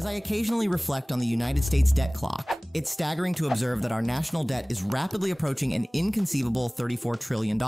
As I occasionally reflect on the United States debt clock, it's staggering to observe that our national debt is rapidly approaching an inconceivable $34 trillion.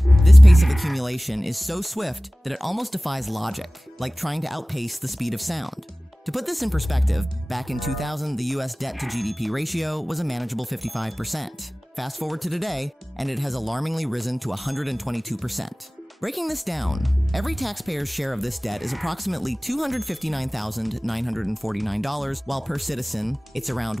This pace of accumulation is so swift that it almost defies logic, like trying to outpace the speed of sound. To put this in perspective, back in 2000, the US debt to GDP ratio was a manageable 55%. Fast forward to today, and it has alarmingly risen to 122%. Breaking this down, every taxpayer's share of this debt is approximately $259,949, while per citizen, it's around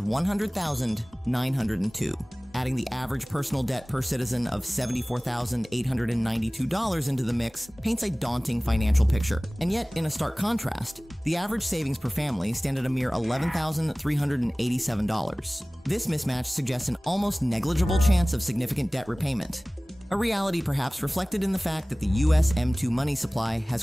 100,902. Adding the average personal debt per citizen of $74,892 into the mix paints a daunting financial picture. And yet, in a stark contrast, the average savings per family stand at a mere $11,387. This mismatch suggests an almost negligible chance of significant debt repayment. A reality perhaps reflected in the fact that the US M2 money supply has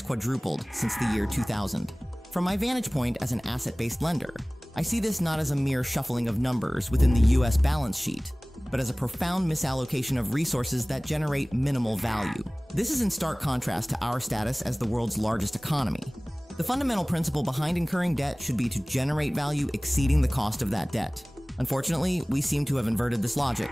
quadrupled since the year 2000. From my vantage point as an asset based lender, I see this not as a mere shuffling of numbers within the US balance sheet, but as a profound misallocation of resources that generate minimal value. This is in stark contrast to our status as the world's largest economy. The fundamental principle behind incurring debt should be to generate value exceeding the cost of that debt. Unfortunately, we seem to have inverted this logic,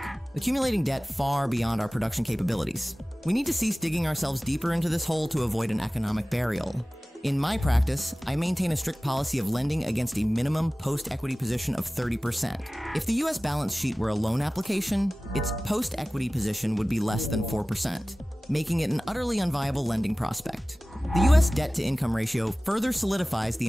accumulating debt far beyond our production capabilities. We need to cease digging ourselves deeper into this hole to avoid an economic burial. In my practice, I maintain a strict policy of lending against a minimum post equity position of 30%. If the US balance sheet were a loan application, its post equity position would be less than 4%, making it an utterly unviable lending prospect. The US debt to income ratio further solidifies the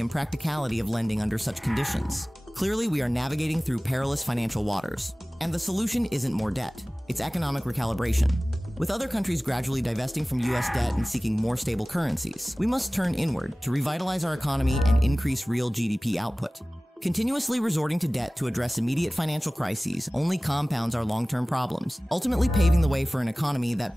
impracticality of lending under such conditions. Clearly, we are navigating through perilous financial waters. And the solution isn't more debt, it's economic recalibration. With other countries gradually divesting from US debt and seeking more stable currencies, we must turn inward to revitalize our economy and increase real GDP output. Continuously resorting to debt to address immediate financial crises only compounds our long term problems, ultimately paving the way for an economy that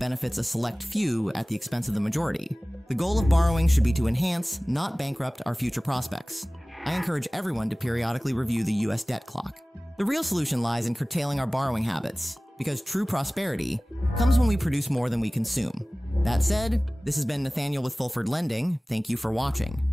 benefits a select few at the expense of the majority. The goal of borrowing should be to enhance, not bankrupt, our future prospects. I encourage everyone to periodically review the US debt clock. The real solution lies in curtailing our borrowing habits, because true prosperity comes when we produce more than we consume. That said, this has been Nathaniel with Fulford Lending. Thank you for watching.